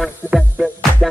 Bye.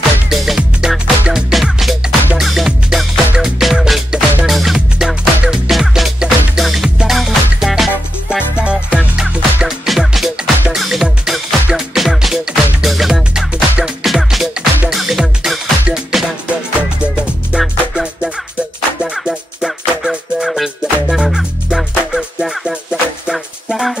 That's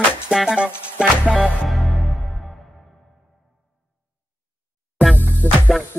the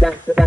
best,